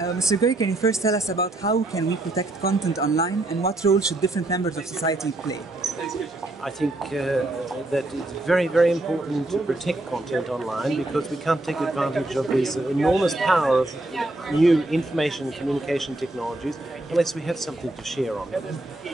Uh, Mr. Gurry, can you first tell us about how can we protect content online and what role should different members of society play? I think uh, that it's very, very important to protect content online because we can't take advantage of this enormous power of new information and communication technologies unless we have something to share on it.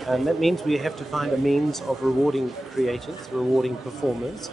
And that means we have to find a means of rewarding creators, rewarding performers,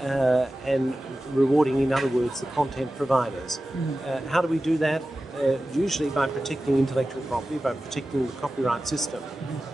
uh, and rewarding, in other words, the content providers. Uh, how do we do that? Uh, usually by protecting intellectual property, by protecting the copyright system.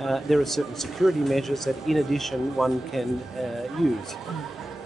Uh, there are certain security measures that, in addition, one can uh, use.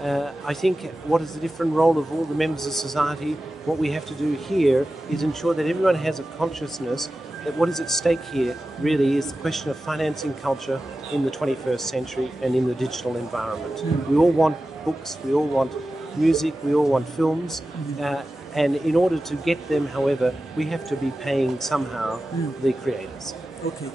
Uh, I think what is the different role of all the members of society? What we have to do here is ensure that everyone has a consciousness that what is at stake here really is the question of financing culture in the 21st century and in the digital environment. We all want books, we all want music, we all want films. Uh, and in order to get them, however, we have to be paying somehow the creators. Okay.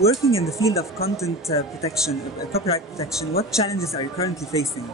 Working in the field of content uh, protection, uh, copyright protection, what challenges are you currently facing?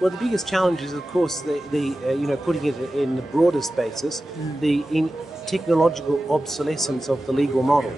Well, the biggest challenge is, of course, the, the uh, you know putting it in the broadest basis, the in technological obsolescence of the legal model.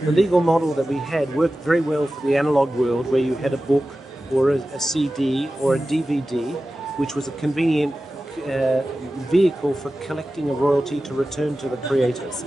The legal model that we had worked very well for the analog world, where you had a book or a, a CD or a DVD, which was a convenient uh, vehicle for collecting a royalty to return to the creators.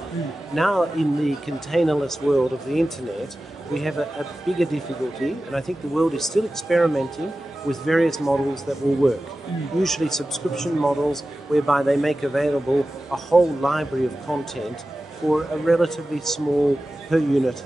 Now, in the containerless world of the internet, we have a, a bigger difficulty, and I think the world is still experimenting with various models that will work. Usually, subscription models whereby they make available a whole library of content for a relatively small per unit,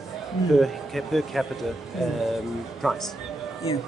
per, per capita um, price. Yeah.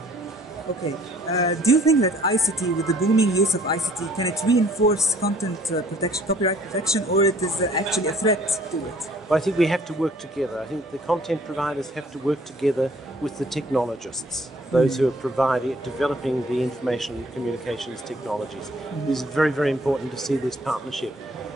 Okay. Uh, do you think that ICT, with the booming use of ICT, can it reinforce content uh, protection, copyright protection, or it is uh, actually a threat to it? But I think we have to work together. I think the content providers have to work together with the technologists, those who are providing, developing the information communications technologies. It is very, very important to see this partnership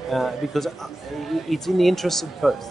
uh, because uh, it's in the interests of both.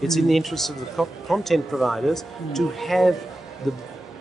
It's in the interests of the co- content providers to have the,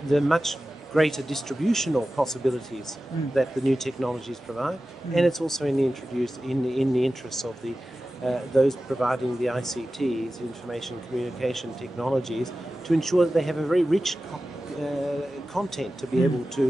the much greater distributional possibilities that the new technologies provide, and it's also in the introduced in the, in the interests of the uh, those providing the ICTs, information communication technologies, to ensure that they have a very rich co- uh, content to be able to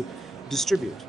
distribute.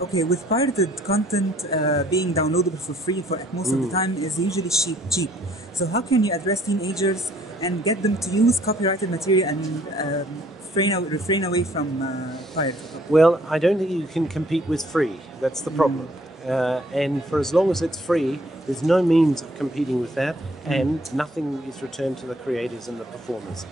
Okay, with pirated content uh, being downloadable for free for most of the time is usually cheap. Cheap. So how can you address teenagers and get them to use copyrighted material and um, refrain, refrain away from uh, pirated? Well, I don't think you can compete with free. That's the problem. Uh, and for as long as it's free, there's no means of competing with that, and nothing is returned to the creators and the performers.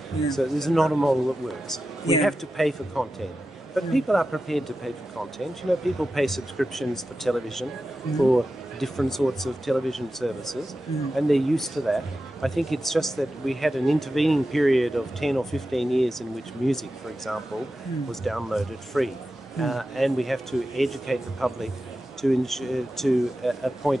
Yeah. So there's not a model that works. We Yeah. have to pay for content. But people are prepared to pay for content. You know, people pay subscriptions for television, for different sorts of television services, mm. and they're used to that. I think it's just that we had an intervening period of 10 or 15 years in which music, for example, mm. was downloaded free. Mm. Uh, and we have to educate the public to, ensure, to a, a point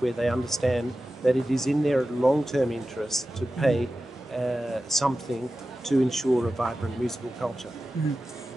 where they understand that it is in their long-term interest to pay uh, something to ensure a vibrant musical culture.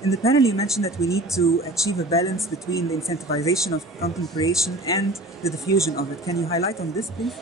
In the panel, you mentioned that we need to achieve a balance between the incentivization of content creation and the diffusion of it. Can you highlight on this, please?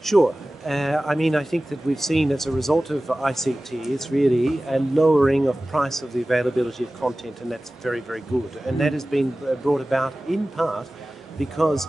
Sure. Uh, I mean, I think that we've seen as a result of ICT, it's really a lowering of price of the availability of content, and that's very, very good. And that has been uh, brought about in part because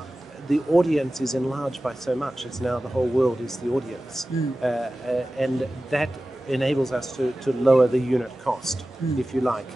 the audience is enlarged by so much. It's now the whole world is the audience, uh, uh, and that enables us to, to lower the unit cost, if you like.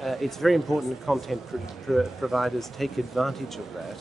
Uh, it's very important that content pro- pro- providers take advantage of that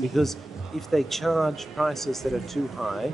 because if they charge prices that are too high,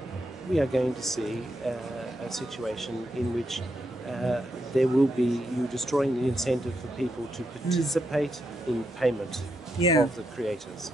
we are going to see uh, a situation in which uh, there will be you destroying the incentive for people to participate in payment Yeah. of the creators.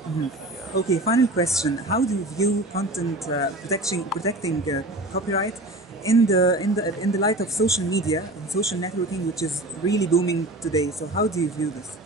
Okay, final question. How do you view content uh, protection, protecting uh, copyright in the, in, the, in the light of social media and social networking, which is really booming today? So, how do you view this?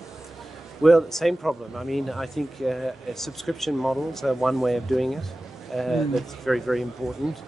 Well, same problem. I mean, I think uh, uh, subscription models are one way of doing it. Uh, That's very, very important.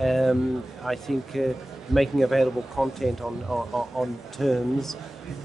Um, I think uh, making available content on, on, on terms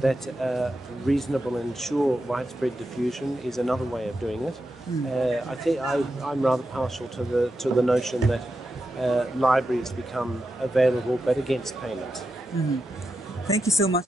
that are reasonable and ensure widespread diffusion is another way of doing it. Uh, I think I, I'm rather partial to the to the notion that uh, libraries become available, but against payment. Thank you so much.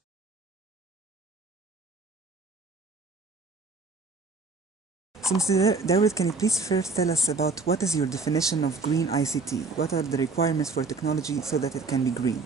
So, Mr. Derwent, can you please first tell us about what is your definition of green ICT? What are the requirements for technology so that it can be green?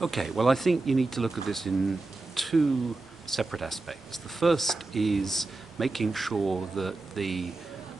Okay, well, I think you need to look at this in two separate aspects. The first is making sure that the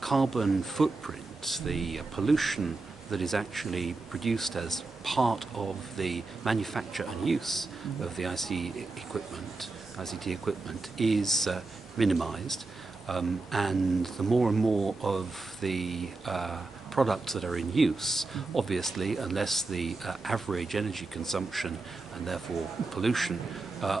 carbon footprint, the pollution that is actually produced as part of the manufacture and use of the IC equipment, ICT equipment, is uh, minimized. Um, and the more and more of the uh, products that are in use, obviously, unless the uh, average energy consumption and therefore pollution uh,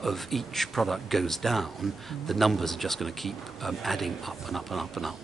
of each product goes down, the numbers are just going to keep um, adding up and up and up and up.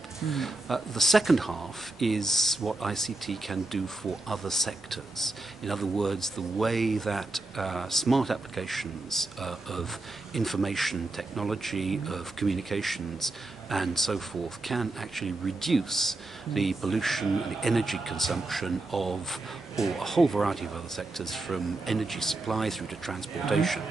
Uh, the second half is what ICT can do for other sectors. In other words, the way that uh, smart applications uh, of information technology, of communications, and so forth can actually reduce the pollution and the energy consumption of or a whole variety of other sectors from energy supply through to transportation.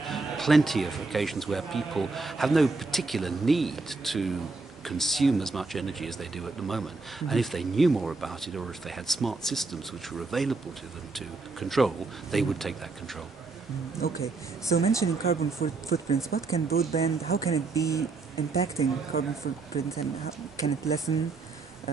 Plenty of occasions where people have no particular need to consume as much energy as they do at the moment. And if they knew more about it or if they had smart systems which were available to them to control, they would take that control. Okay, so mentioning carbon foot- footprints, what can broadband, how can it be impacting carbon footprints and how, can it lessen? Uh,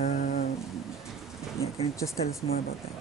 yeah, can you just tell us more about that?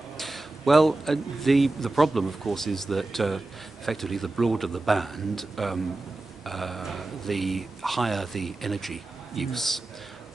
Well, uh, the the problem, of course, is that uh, effectively the broader the band, um, uh, the higher the energy use.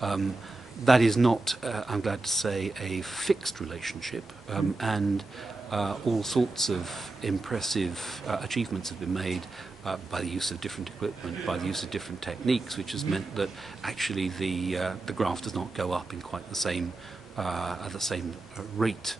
Um, that is not, uh, I'm glad to say, a fixed relationship, um, and uh, all sorts of impressive uh, achievements have been made uh, by the use of different equipment, by the use of different techniques, which has meant that actually the uh, the graph does not go up in quite the same uh, at the same rate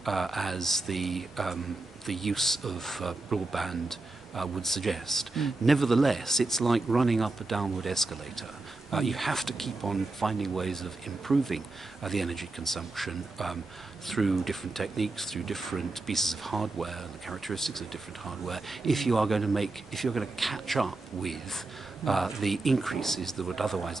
uh, as the um, the use of uh, broadband uh, would suggest. Nevertheless, it's like running up a downward escalator. Uh, you have to keep on finding ways of improving uh, the energy consumption um, through different techniques, through different pieces of hardware and the characteristics of different hardware. If you are going to make, if you're going to catch up with uh, the increases that would otherwise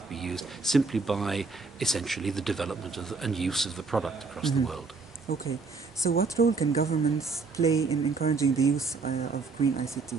be used simply by essentially the development of the, and use of the product across the world. Okay, so what role can governments play in encouraging the use uh, of green ICT?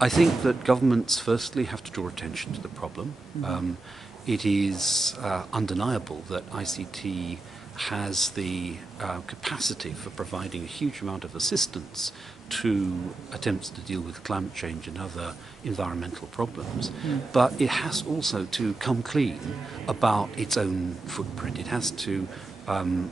I think that governments firstly have to draw attention to the problem. Um, it is uh, undeniable that ICT has the uh, capacity for providing a huge amount of assistance to attempts to deal with climate change and other environmental problems. But it has also to come clean about its own footprint. It has to um,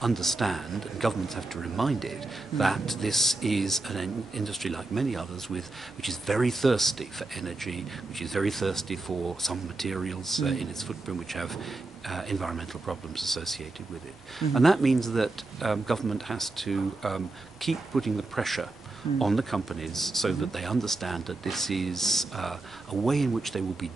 understand, and governments have to remind it, that this is an industry like many others, with which is very thirsty for energy, which is very thirsty for some materials uh, in its footprint, which have uh, environmental problems associated with it. And that means that um, government has to um, keep putting the pressure on the companies so that they understand that this is uh, a way in which they will be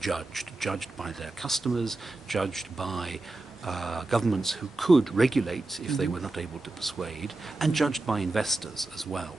judged, judged by their customers, judged by uh, governments who could regulate if they were not able to persuade, and judged by investors as well.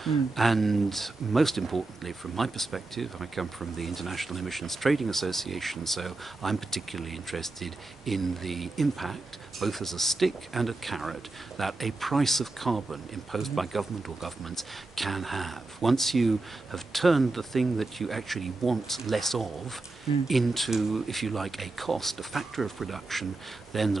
And most importantly, from my perspective, I come from the International Emissions Trading Association, so I'm particularly interested in the impact, both as a stick and a carrot, that a price of carbon imposed by government or governments can have. Once you have turned the thing that you actually want less of into, if you like, a cost, a factor of production, then the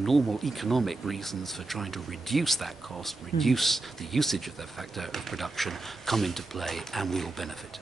normal economic reasons for trying to reduce that cost, reduce the usage of that factor of production, come into play and we will benefit.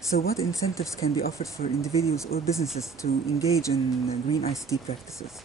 So, what incentives can be offered for individuals or businesses to engage in green ICT practices?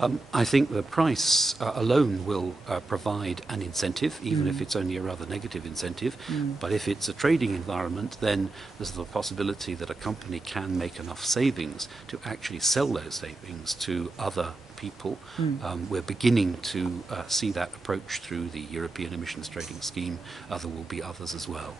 Um, I think the price uh, alone will uh, provide an incentive, even if it's only a rather negative incentive. But if it's a trading environment, then there's the possibility that a company can make enough savings to actually sell those savings to other people. Um, we're beginning to uh, see that approach through the European Emissions Trading Scheme. Uh, there will be others as well.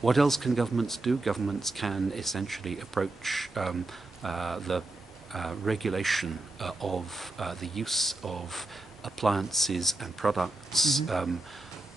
What else can governments do? Governments can essentially approach um, uh, the uh, regulation uh, of uh, the use of appliances and products um,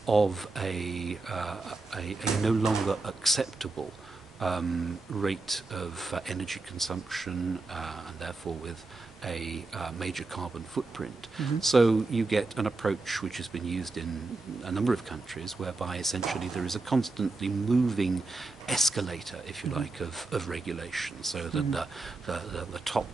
of a, uh, a, a no longer acceptable um, rate of uh, energy consumption uh, and therefore with a uh, major carbon footprint. Mm-hmm. So you get an approach which has been used in a number of countries whereby essentially there is a constantly moving escalator, if you Mm-hmm. like, of, of regulation so that the, the, the, the top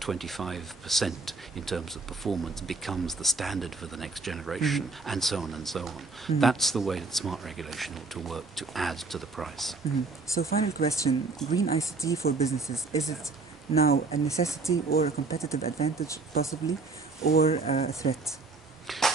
25% in terms of performance becomes the standard for the next generation Mm-hmm. and so on and so on. That's the way that smart regulation ought to work to add to the price. Mhm. So, final question Green ICT for businesses, is it now a necessity or a competitive advantage, possibly, or a threat?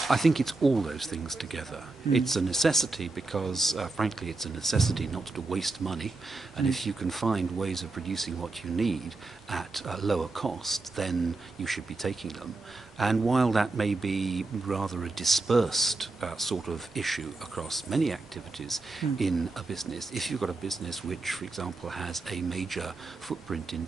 I think it's all those things together. It's a necessity because, uh, frankly, it's a necessity not to waste money. And if you can find ways of producing what you need at a lower cost, then you should be taking them. And while that may be rather a dispersed uh, sort of issue across many activities in a business, if you've got a business which, for example, has a major footprint in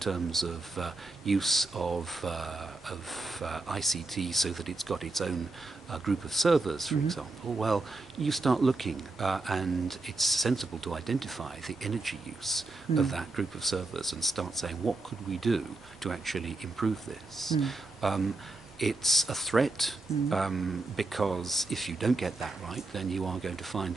terms of uh, use of, uh, of uh, ICT so that it's got its own uh, group of servers, for example, well, you start looking uh, and it's sensible to identify the energy use of that group of servers and start saying, what could we do to actually improve this? Um, it's a threat um, because if you don't get that right, then you are going to find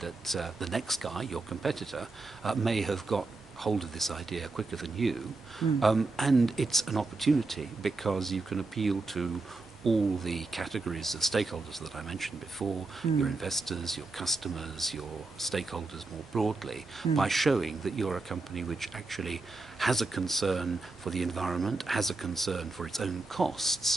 that uh, the next guy, your competitor, uh, may have got hold of this idea quicker than you. Um, and it's an opportunity because you can appeal to all the categories of stakeholders that I mentioned before hmm. your investors, your customers, your stakeholders more broadly hmm. by showing that you're a company which actually has a concern for the environment, has a concern for its own costs,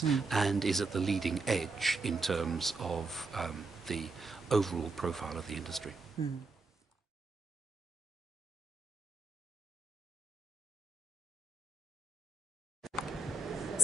hmm. and is at the leading edge in terms of um, the overall profile of the industry.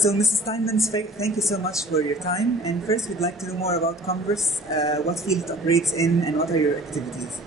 So, Mrs. Steinman, thank you so much for your time. And first, we'd like to know more about Comverse, uh, what field it operates in, and what are your activities.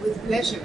With pleasure.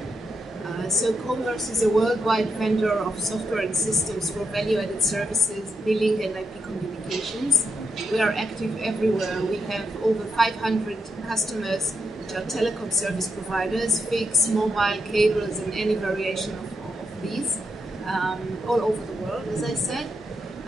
Uh, so Comverse is a worldwide vendor of software and systems for value-added services, billing and IP communications. We are active everywhere. We have over 500 customers which are telecom service providers, fixed, mobile, cables and any variation of, of these um, all over the world, as I said.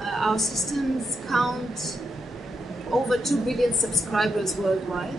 Uh, our systems count over 2 billion subscribers worldwide.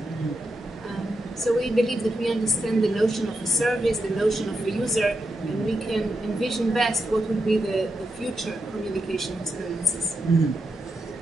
Um, so we believe that we understand the notion of a service, the notion of a user, and we can envision best what would be the, the future communication experiences.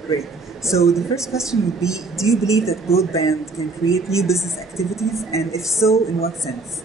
Great. So, the first question would be Do you believe that broadband can create new business activities? And if so, in what sense?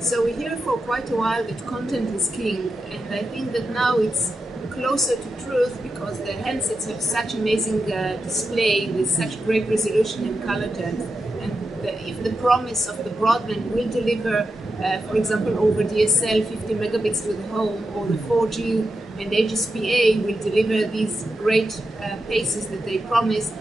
So we hear for quite a while that content is king, and I think that now it's closer to truth because the handsets have such amazing uh, display with such great resolution and color depth. And the, if the promise of the broadband will deliver, uh, for example, over DSL 50 megabits to the home, or the 4G and HSPA will deliver these great uh, paces that they promise,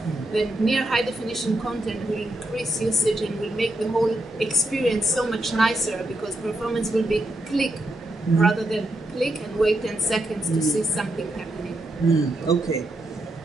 then near high definition content will increase usage and will make the whole experience so much nicer because performance will be click rather than click and wait 10 seconds to see something happening. Hmm, okay.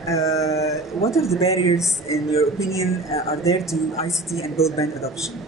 Uh, what are the barriers, in your opinion, uh, are there to ICT and broadband adoption?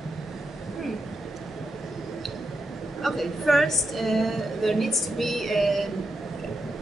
Okay, first, uh, there needs to be a,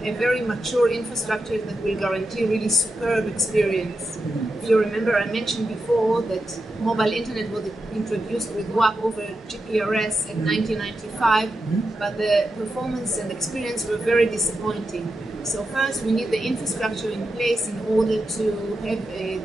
a very mature infrastructure that will guarantee really superb experience. If you remember, I mentioned before that mobile internet was introduced with WAP over GPRS in 1995, but the performance and experience were very disappointing. So first, we need the infrastructure in place in order to have a,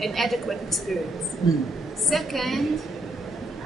an adequate experience. Hmm. Second,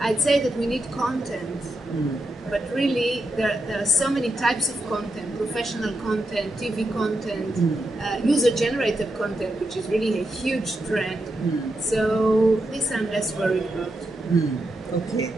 I'd say that we need content, hmm. But really there, there are so many types of content professional content, TV content, uh, user generated content, which is really a huge trend. So, this I'm less worried about. Okay.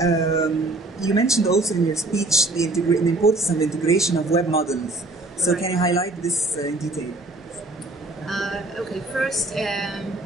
Um, you mentioned also in your speech the, integra- the importance of integration of web models. So, can you highlight this uh, in detail? Uh, okay, first, um,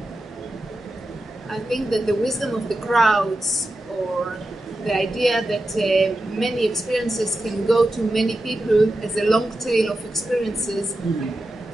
I think that the wisdom of the crowds or the idea that uh, many experiences can go to many people as a long tail of experiences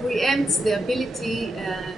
preempts the ability uh,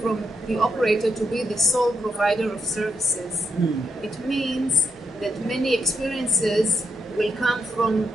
from the operator to be the sole provider of services. It means that many experiences will come from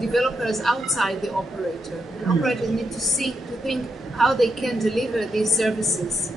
developers outside the operator. And operators need to see to think how they can deliver these services.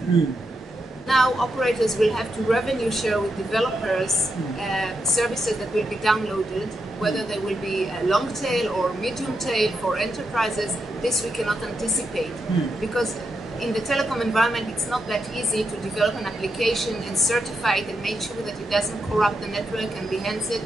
Now operators will have to revenue share with developers uh, services that will be downloaded, whether they will be a long tail or medium tail for enterprises. This we cannot anticipate because in the telecom environment it's not that easy to develop an application and certify it and make sure that it doesn't corrupt the network and enhance it.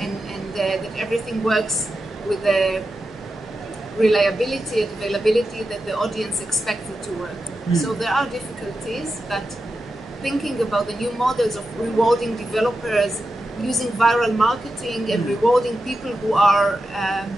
And, and uh, that everything works with the reliability and availability that the audience expects it to work. So there are difficulties, but thinking about the new models of rewarding developers using viral marketing and hmm. rewarding people who are um,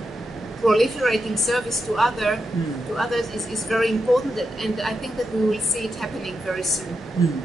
proliferating service to other hmm. to others is, is very important and I think that we will see it happening very soon. Hmm.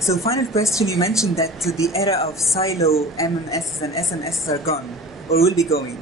So, final question: You mentioned that the era of silo MMS and SMS are gone, or will be going.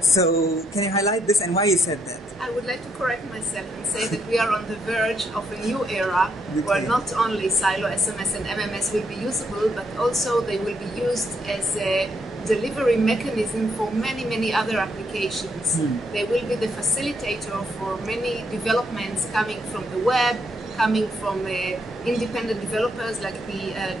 So, can you highlight this and why you said that? I would like to correct myself and say that we are on the verge of a new era where not only silo SMS and MMS will be usable, but also they will be used as a delivery mechanism for many, many other applications. They will be the facilitator for many developments coming from the web, coming from uh, independent developers like we uh,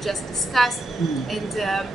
just discussed, and um,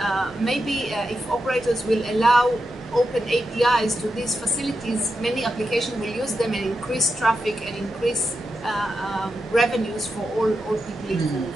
uh, maybe uh, if operators will allow open APIs to these facilities, many applications will use them and increase traffic and increase uh, um, revenues for all, all people involved.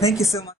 Thank you so much.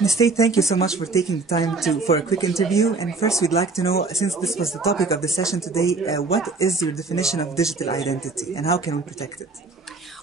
Ms. Tate, thank you so much for taking the time to for a quick interview. And first, we'd like to know, since this was the topic of the session today, uh, what is your definition of digital identity and how can we protect it?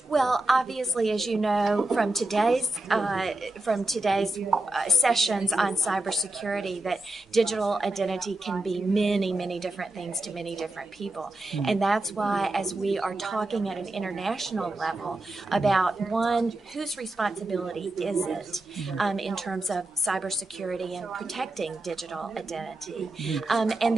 Well, obviously, as you know from today's uh, from today's uh, sessions on cybersecurity, that digital identity can be many, many different things to many different people, and that's why, as we are talking at an international level about one, whose responsibility is it um, in terms of cybersecurity and protecting digital identity, um, and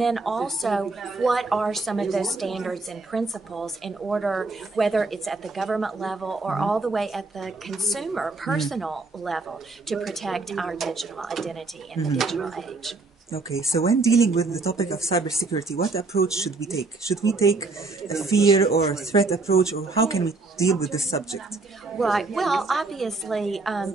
then also what are some of those standards and principles in order, whether it's at the government level or mm-hmm. all the way at the consumer mm-hmm. personal level to protect our digital identity in the mm-hmm. digital age. Okay, so when dealing with the topic of cybersecurity, what approach should we take? Should we take a fear or threat approach, or how can we deal with this subject? Right. Well, obviously, um,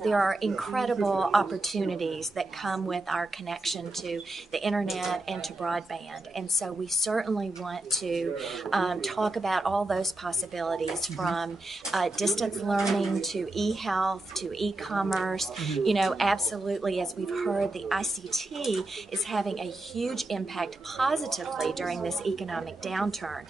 there are incredible opportunities that come with our connection to the internet and to broadband. And so we certainly want to um, talk about all those possibilities from uh, distance learning to e health to e commerce. You know, absolutely, as we've heard, the ICT is having a huge impact positively during this economic downturn.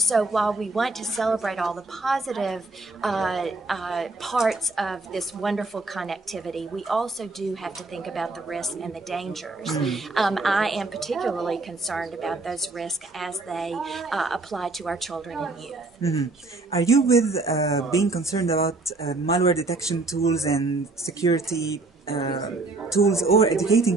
So while we want to celebrate all the positive uh, uh, parts of this wonderful connectivity, we also do have to think about the risks and the dangers. Um, I am particularly concerned about those risks as they uh, apply to our children and youth. Are you with uh, being concerned about uh, malware detection tools and security uh, tools, or educating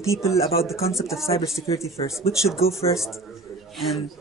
people about the concept of cybersecurity first? Which should go first? And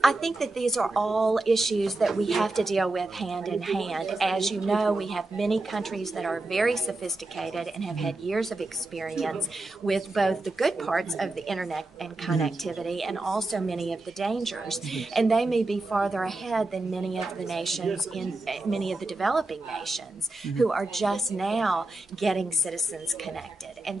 I think that these are all issues that we have to deal with hand in hand. As you know, we have many countries that are very sophisticated and have had years of experience with both the good parts of the internet and connectivity and also many of the dangers. And they may be farther ahead than many of the nations in many of the developing nations who are just now getting citizens connected. And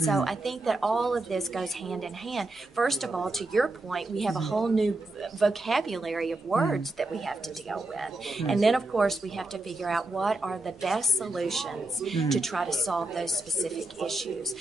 so I think that all of this goes hand in hand. First of all, to your point, we have a whole new vocabulary of words that we have to deal with. And then, of course, we have to figure out what are the best solutions to try to solve those specific issues.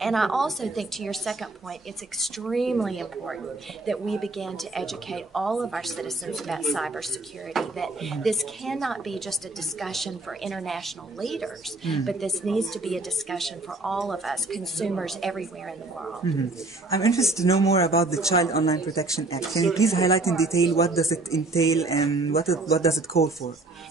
And I also think, to your second point, it's extremely important that we begin to educate all of our citizens about cybersecurity, that this cannot be just a discussion for international leaders, but this needs to be a discussion for all of us, consumers everywhere in the world. Mm-hmm. I'm interested to know more about the Child Online Protection Act. Can you please highlight in detail entail, what does it entail, and what, it, what does it call for?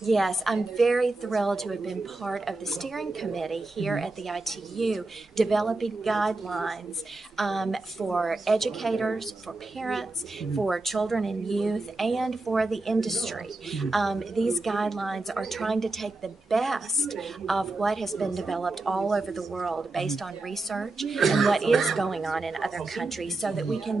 Yes, I'm very thrilled to have been part of the steering committee here at the ITU developing guidelines um, for educators, for parents, for children and youth, and for the industry. Um, these guidelines are trying to take the best of what has been developed all over the world based on research and what is going on in other countries so that we can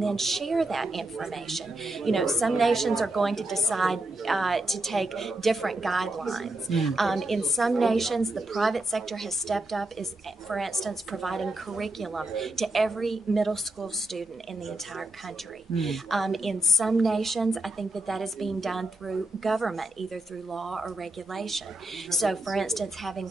then share that information. You know, some nations are going to decide uh, to take different guidelines. Um, in some nations, the private sector has stepped up, is, for instance, providing curriculum to every middle school student in the entire country. Um, in some nations, I think that that is being done through government, either through law or regulation. So, for instance, having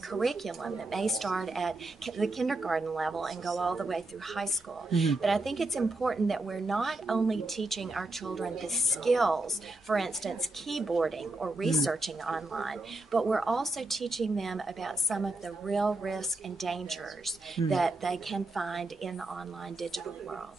curriculum that may start at the kindergarten level and go all the way through high school. But I think it's important that we're not only teaching our children the skills, for instance, keyboarding or researching online, but we're also teaching them about some of the real risks and dangers that they can find in the online digital world.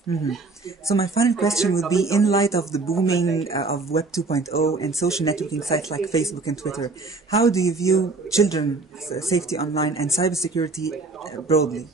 So my final question would be, in light of the booming uh, of Web 2.0 and social networking sites like Facebook and Twitter, how do you view children's uh, safety online and cybersecurity uh, broadly?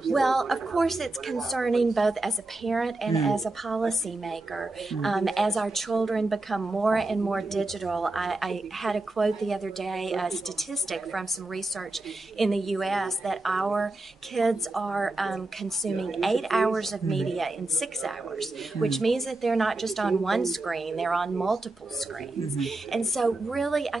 Well, of course, it's concerning both as a parent and mm. as a policymaker. Mm. Um, as our children become more and more digital, I, I had a quote the other day, a statistic from some research in the U.S. that our kids are um, consuming eight hours of mm. media in six hours, which means that they're not just on one screen, they're on multiple screens. Mm-hmm. And so, really, I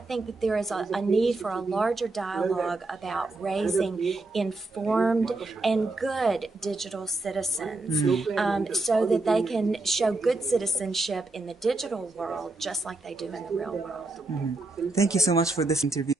think that there is a, a need for a larger dialogue about raising informed and good digital citizens um, so that they can show good citizenship in the digital world just like they do in the real world. Thank you so much for this interview.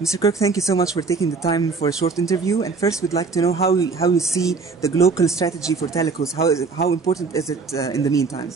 Mr. Kirk, thank you so much for taking the time for a short interview. And first, we'd like to know how you, how you see the global strategy for telcos. How, is it, how important is it uh, in the meantime?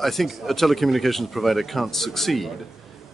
I think a telecommunications provider can't succeed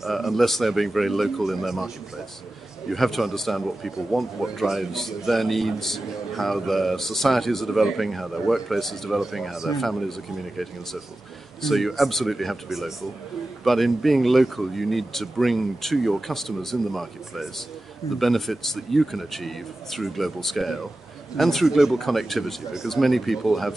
uh, unless they're being very local in their marketplace. You have to understand what people want, what drives their needs, how their societies are developing, how their workplace is developing, how their families are communicating, and so forth. So you absolutely have to be local. But in being local, you need to bring to your customers in the marketplace the benefits that you can achieve through global scale and through global connectivity because many people have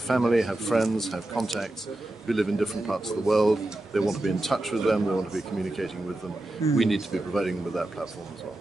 family, have friends, have contacts who live in different parts of the world. They want to be in touch with them, they want to be communicating with them. We need to be providing them with that platform as well.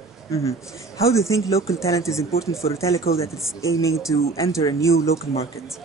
How do you think local talent is important for a telco that is aiming to enter a new local market?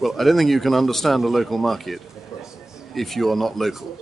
Well, I don't think you can understand a local market if you are not local.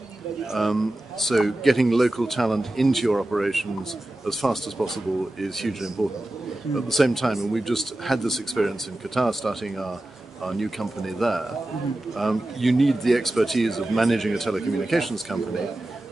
Um, so, getting local talent into your operations as fast as possible is hugely important. At the same time, and we've just had this experience in Qatar, starting our, our new company there, um, you need the expertise of managing a telecommunications company.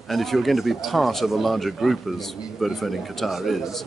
And if you're going to be part of a larger group, as Vodafone in Qatar is,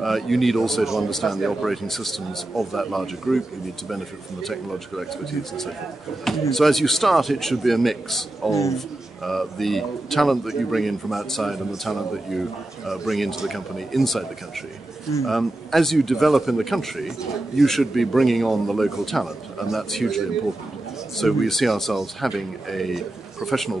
uh, you need also to understand the operating systems of that larger group. You need to benefit from the technological expertise and so forth. So as you start, it should be a mix of uh, the talent that you bring in from outside and the talent that you uh, bring into the company inside the country. Um, as you develop in the country, you should be bringing on the local talent, and that's hugely important. So we see ourselves having a professional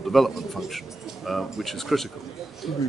development function, uh, which is critical.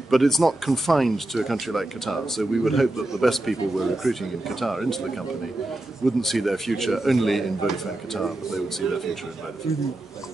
But it's not confined to a country like Qatar. So we would hope that the best people we're recruiting in Qatar into the company wouldn't see their future only in Vodafone Qatar, but they would see their future in Vodafone.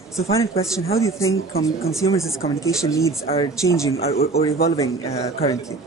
So, final question: How do you think com- consumers' communication needs are changing or, or, or evolving uh, currently?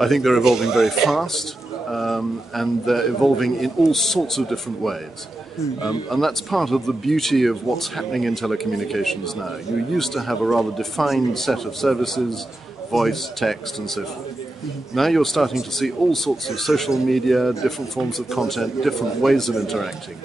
I think they're evolving very fast, um, and they're evolving in all sorts of different ways. Um, and that's part of the beauty of what's happening in telecommunications now. You used to have a rather defined set of services, voice, text, and so forth. Now you're starting to see all sorts of social media, different forms of content, different ways of interacting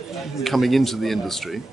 coming into the industry.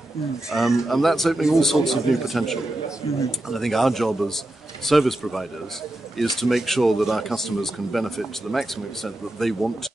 Um, and that's opening all sorts of new potential. And I think our job as service providers is to make sure that our customers can benefit to the maximum extent that they want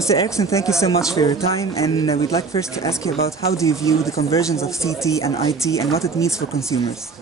Mr. Erickson, thank you so much for your time, and uh, we'd like first to ask you about how do you view the convergence of CT and IT and what it means for consumers?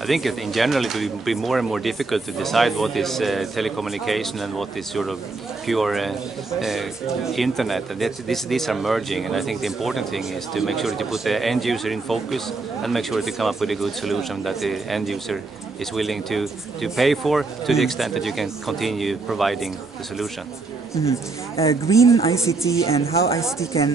I think in general it will be more and more difficult to decide what is uh, telecommunication and what is sort of pure uh, uh, internet. And this, these are merging, and I think the important thing is to make sure that you put the end user in focus and make sure that you come up with a good solution that the end user is willing to, to pay for to the extent that you can continue providing the solution. Mm-hmm. Uh, green ICT and how ICT can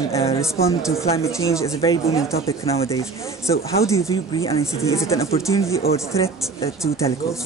uh, respond to climate change is a very booming topic nowadays. So, how do you view green ICT? Is it an opportunity or a threat uh, to telecoms?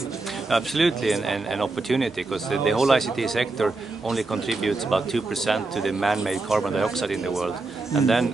Absolutely, an, an, an opportunity because the, the, whole ICT sector only contributes about 2% to the man made carbon dioxide in the world. And then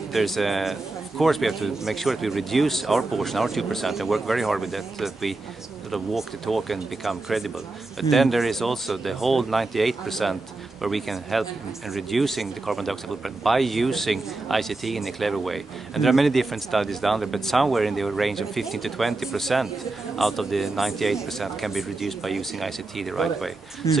there's a course, we have to make sure that we reduce our portion, our 2%, and work very hard with that, that we sort of walk the talk and become credible. But mm. then there is also the whole 98% where we can help in reducing the carbon dioxide footprint by using ICT in a clever way. And there are many different studies down there, but somewhere in the range of 15 to 20% out of the 98% can be reduced by using ICT the right way. So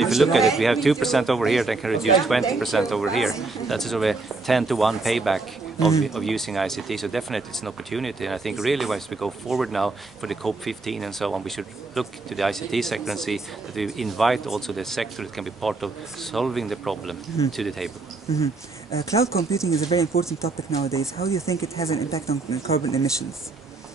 if you look at it, we have 2% over here that can reduce 20% over here. That's sort of a 10 to 1 payback of, mm-hmm. of, using ICT. So definitely it's an opportunity. And I think really as we go forward now for the COP15 and so on, we should look to the ICT sector and see that we invite also the sector that can be part of solving the problem mm-hmm. to the table. Mm-hmm. Uh, cloud computing is a very important topic nowadays. How do you think it has an impact on carbon emissions?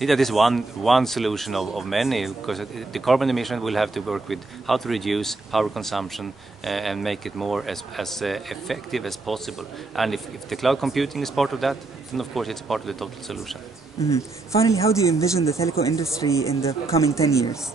That is one one solution of, of many because the carbon emission will have to work with how to reduce power consumption uh, and make it more as, as uh, effective as possible. And if, if the cloud computing is part of that, then of course it's part of the total solution. Mm-hmm. Finally, how do you envision the telecom industry in the coming 10 years?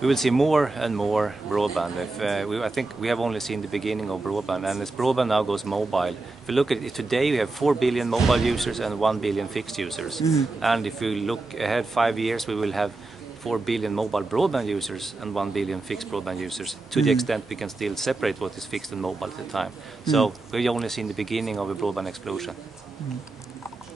We will see more and more broadband. If, uh, we, I think we have only seen the beginning of broadband, and as broadband now goes mobile, if you look at it today, we have 4 billion mobile users and 1 billion fixed users. Mm-hmm. And if you look ahead five years, we will have 4 billion mobile broadband users and 1 billion fixed broadband users, to mm-hmm. the extent we can still separate what is fixed and mobile at the time. Mm-hmm. So we've only seen the beginning of a broadband explosion.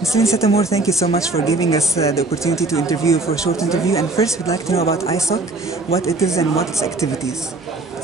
Mr. St. Amour, thank you so much for giving us uh, the opportunity to interview for a short interview. And first, we'd like to know about ISOC, what it is and what its activities.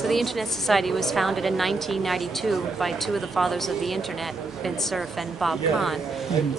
So the Internet Society was founded in 1992 by two of the fathers of the Internet, Vint Cerf and Bob Kahn.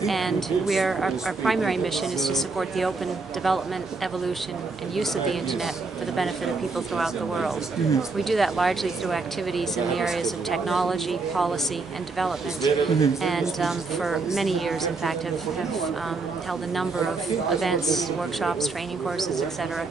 And we're, our, our, primary mission is to support the open development, evolution, and use of the Internet for the benefit of people throughout the world. Mm-hmm. We do that largely through activities in the areas of technology, policy, and development. Mm-hmm. And um, for many years, in fact, have, have um, held a number of events, workshops, training courses, etc.,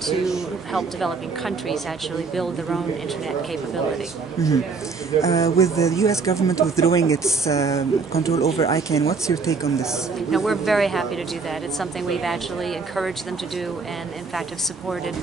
to help developing countries actually build their own internet capability. Mm-hmm. Uh, with the U.S. government withdrawing its uh, control over ICANN, what's your take on this? No, we're very happy to do that. It's something we've actually encouraged them to do, and in fact have supported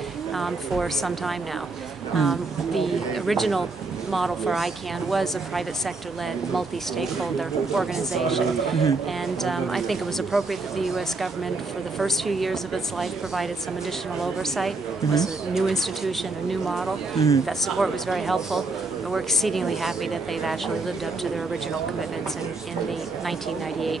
um, for some time now. Um, the original model for ICANN was a private sector led, multi stakeholder organization. Mm-hmm. And um, I think it was appropriate that the U.S. government, for the first few years of its life, provided some additional oversight. Mm-hmm. It was mm-hmm. a new institution, a new model. Mm-hmm. That support was very helpful. But we're exceedingly happy that they've actually lived up to their original commitments in, in the 1998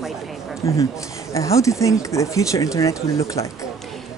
white paper. Mm-hmm. Uh, how do you think the future internet will look like?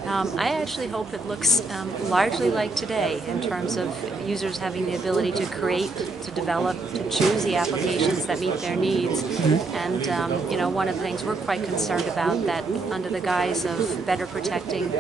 Um, I actually hope it looks um, largely like today in terms of users having the ability to create, to develop, to choose the applications that meet their needs. Mm-hmm. And um, you know, one of the things we're quite concerned about that under the guise of better protecting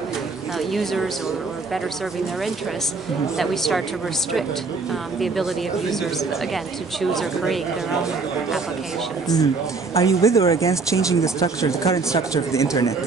uh, users or, or, better serving their interests, mm-hmm. that we start to restrict um, the ability of users again to choose or create their own applications. Mm-hmm. Are you with or against changing the structure, the current structure of the internet?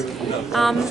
Um,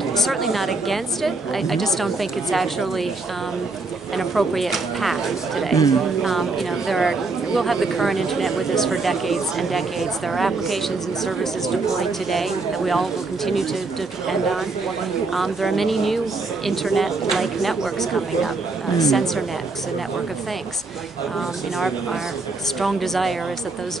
certainly not against it. I, I, just don't think it's actually um, an appropriate path today. Mm. Um, you know, there are we'll have the current internet with us for decades and decades. There are applications and services deployed today that we all will continue to, to depend on. Um, there are many new internet-like networks coming up, uh, mm. SensorNets, a network of things. Um, you know, our, our strong desire is that those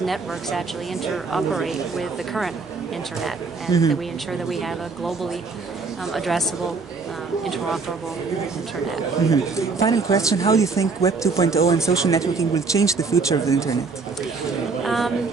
networks actually interoperate with the current internet and mm-hmm. that we ensure that we have a globally um, addressable, um, interoperable internet. Mm-hmm. Final question How do you think Web 2.0 and social networking will change the future of the internet? Um,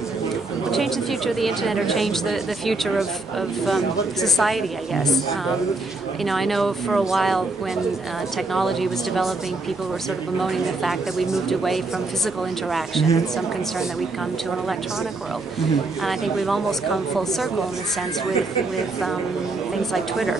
change the future of the internet or change the, the future of, of um, society, I guess. Um, you know, I know for a while when uh, technology was developing, people were sort of bemoaning the fact that we moved away from physical interaction and some concern that we'd come to an electronic world. And I think we've almost come full circle in a sense with, with um, things like Twitter,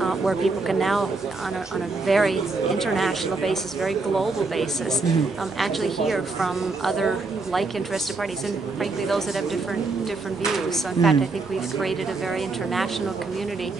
uh, where people can now, on a, on a very international basis, very global basis, um, actually hear from other like interested parties and frankly those that have different different views. So in fact, I think we've created a very international community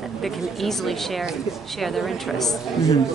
that, that can easily share share their interests.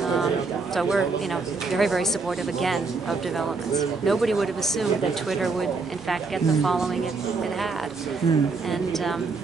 Um, so we're you know very very supportive again of developments. Nobody would have assumed that Twitter would in fact get the following it, it had, and. Um,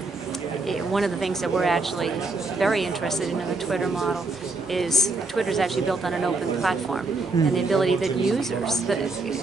one of the things that we're actually very interested in in the Twitter model is Twitter is actually built on an open platform, and the ability that users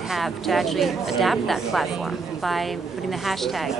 have to actually adapt that platform by putting the hashtag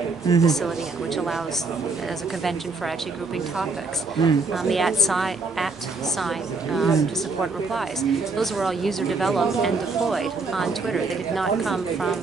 facility in, which allows as a convention for actually grouping topics, um, the at sign, at sign um, to support replies. Those were all user developed and deployed on Twitter. They did not come from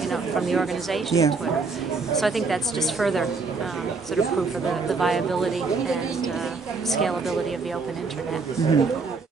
you know from the organization Yeah. Twitter. So I think that's just further um, sort of proof of the, the viability and uh, scalability of the open internet. 嗯